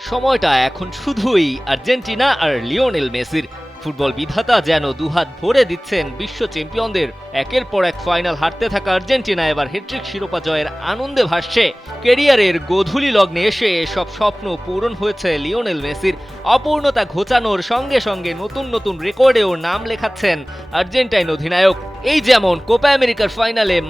সময়টা এখন শুধুই আর্জেন্টিনা আর লিওনেল মেসির ফুটবল বিধাতা যেন দুহাত ভরে দিচ্ছেন বিশ্ব চ্যাম্পিয়নদের। একের পর এক ফাইনাল হারতে থাকা আর্জেন্টিনা এবার হেট্রিক শিরোপা জয়ের আনন্দে ভাসছে। কেরিয়ারের গোধূলি লগ্নে এসে সব স্বপ্ন পূরণ হয়েছে লিওনেল মেসির। অপূর্ণতা ঘোচানোর সঙ্গে সঙ্গে নতুন নতুন রেকর্ডেও নাম লেখাচ্ছেন আর্জেন্টাইন অধিনায়ক। এই যেমন কোপা আমেরিকার ফাইনালে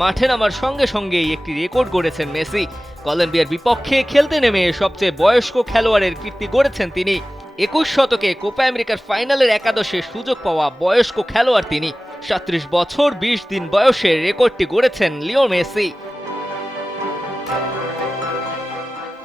মাঠে নামার সঙ্গে সঙ্গেই একটি রেকর্ড গড়েছেন মেসি। কলম্বিয়ার বিপক্ষে খেলতে নেমে সবচেয়ে বয়স্ক খেলোয়াড়ের কীর্তি গড়েছেন তিনি। একুশ শতকে কোপা আমেরিকার ফাইনালের একাদশে সুযোগ পাওয়া বয়স্ক খেলোয়াড় তিনি। সাত্রিশ বছর, বিশ দিন বয়সে রেকর্ডটি গড়েছেন লিও মেসি।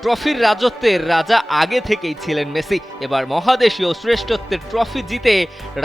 ট্রফির রাজত্বের রাজা আগে থেকেই ছিলেন মেসি। এবার মহাদেশীয় শ্রেষ্ঠত্বের ট্রফি জিতে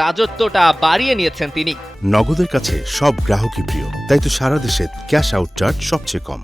রাজত্বটা বাড়িয়ে নিয়েছেন তিনি। নগদের কাছে সব গ্রাহকই প্রিয়, তাই তো সারা দেশে ক্যাশ আউট চার্জ সবচেয়ে কম।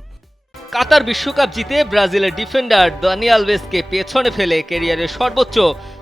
কাতার বিশ্বকাপ জিতে ব্রাজিলের ডিফেন্ডার দানিয়াল ওয়েসকে পেছনে ফেলে কেরিয়ারের সর্বোচ্চ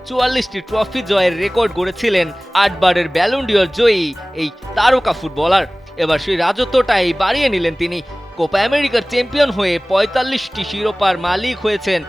চুয়াল্লিশটি ট্রফি জয়ের রেকর্ড গড়েছিলেন আটবারের ব্যালুন্ডিওর জয়ী এই তারকা ফুটবলার। এবার সেই রাজত্বটাই বাড়িয়ে নিলেন তিনি। কোপা আমেরিকার চ্যাম্পিয়ন হয়ে পঁয়তাল্লিশটি শিরোপার মালিক হয়েছেন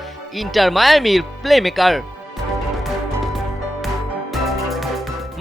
ইন্টার মায়ামির প্লেমেকার।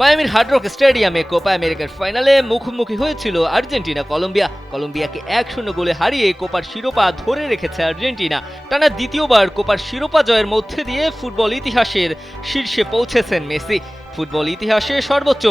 মায়ামির হার্ডরক স্টেডিয়ামে কোপা আমেরিকার ফাইনালে মুখোমুখি হয়েছিল আর্জেন্টিনা, কলম্বিয়া। কলম্বিয়াকে এক শূন্য গোলে হারিয়ে কোপার শিরোপা ধরে রেখেছে আর্জেন্টিনা। টানা দ্বিতীয়বার কোপার শিরোপা জয়ের মধ্যে দিয়ে ফুটবল ইতিহাসের শীর্ষে পৌঁছেছেন মেসি। ফুটবল ইতিহাসে সর্বোচ্চ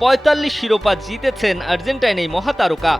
পঁয়তাল্লিশ শিরোপা জিতেছেন আর্জেন্টাইন এই মহাতারকা।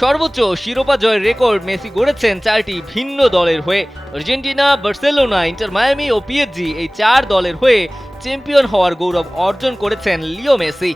সর্বোচ্চ শিরোপা জয়ের রেকর্ড মেসি গড়েছেন চারটি ভিন্ন দলের হয়ে। আর্জেন্টিনা, বার্সেলোনা, ইন্টার মায়ামি ও পিএসজি এই চার দলের হয়ে চ্যাম্পিয়ন হওয়ার গৌরব অর্জন করেছেন লিও মেসি।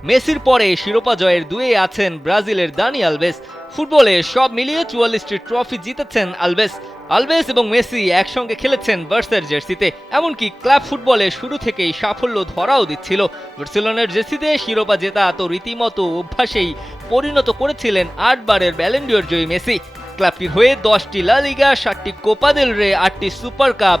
মেসির পরে শিরোপা জয়ের দুয়ে আছেন ব্রাজিলের দানি আলভেস। ফুটবলে সব মিলিয়ে চুয়াল্লিশটি ট্রফি জিতেছেন আলভেস। আলভেস এবং মেসি একসঙ্গে খেলেছেন বার্সার জার্সিতে, এমনকি ক্লাব ফুটবলে শুরু থেকেই সাফল্য ধরাও দিচ্ছিল। বার্সেলোনার জার্সিতে শিরোপা জেতা তো রীতিমতো অভ্যাসেই পরিণত করেছিলেন আটবারের ব্যালেন্ডিয়র জয়ী মেসি। ক্লাবটির হয়ে দশটি লা লিগা, সাতটি কোপা দেল রে আটটি সুপার কাপ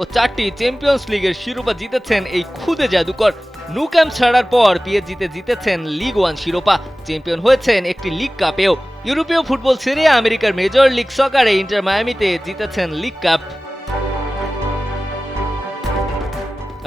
ও চারটি চ্যাম্পিয়ন্স লিগের শিরোপা জিতেছেন এই খুদে জাদুকর। নু ক্যাম্প ছাড়ার পর পিএসজিতে জিতেছেন লিগ ওয়ান শিরোপা। চ্যাম্পিয়ন হয়েছেন একটি লিগ কাপেও। ইউরোপীয় ফুটবল ছেড়ে আমেরিকার মেজর লিগ সকারে ইন্টার মায়ামিতে জিতেছেন লিগ কাপ।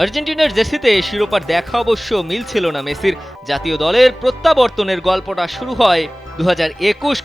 আর্জেন্টিনার জেসিতে শিরোপার দেখা অবশ্য মিলছিল না মেসির। জাতীয় দলের প্রত্যাবর্তনের গল্পটা শুরু হয় দু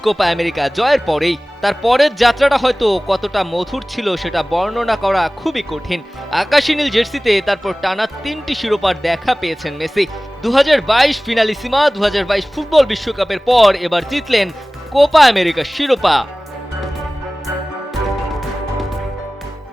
কোপা আমেরিকা জয়ের পরেই। তার পরের যাত্রাটা হয়তো কতটা মধুর ছিল সেটা বর্ণনা করা খুবই কঠিন। আকাশী নীল জার্সিতে তারপর টানা তিনটি শিরোপার দেখা পেয়েছেন মেসি। দু হাজার বাইশ ফিনালিসিমা দু হাজার বাইশ ফুটবল বিশ্বকাপের পর এবার জিতলেন কোপা আমেরিকার শিরোপা।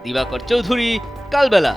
দিবাকর চৌধুরী কালবেলা।